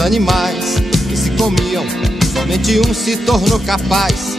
animais que se comiam, somente um se tornou capaz.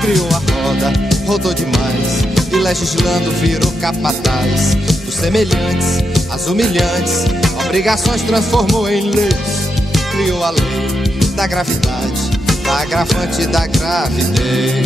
Criou a roda, rodou demais e legislando virou capataz. Dos semelhantes, as humilhantes, obrigações transformou em leis. Criou a lei da gravidade, da agravante da gravidez.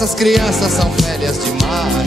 Essas crianças são velhas demais.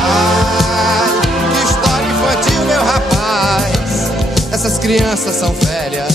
Ai, que história infantil, meu rapaz. Essas crianças são velhas.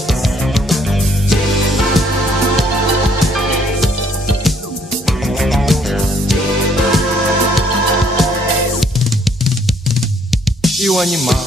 E o animal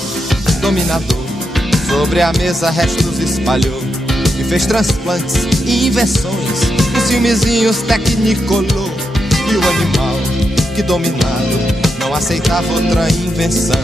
dominador sobre a mesa restos espalhou e fez transplantes e invenções, os filmezinhos tecnicolor. E o animal que dominado não aceitava outra invenção.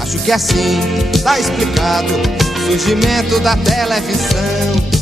Acho que assim tá explicado o surgimento da televisão.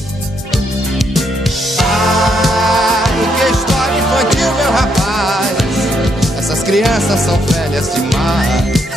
Ai, que história infantil, meu rapaz. Essas crianças são velhas demais.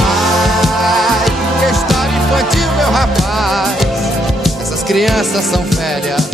Ai, que história infantil, meu rapaz. Essas crianças são velhas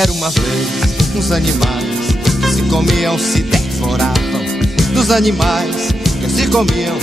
Era uma vez uns animais que se comiam, se devoravam. Dos animais que se comiam,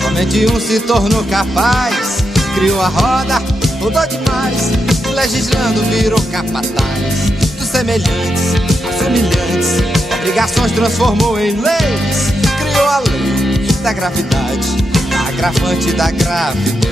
somente um se tornou capaz. Criou a roda, rodou demais, legislando virou capataz. Dos semelhantes, aos humilhantes, obrigações transformou em leis. Criou a lei da gravidade, da agravante da gravidez.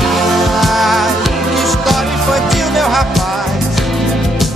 Ai,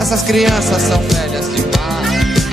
Essas crianças são velhas demais.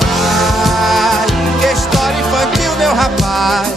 Ai, que história infantil, meu rapaz.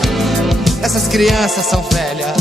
Essas crianças são velhas,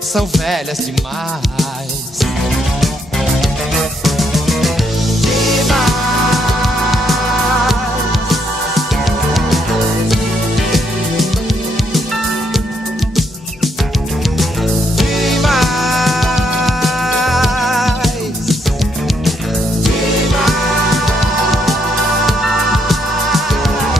são velhas demais.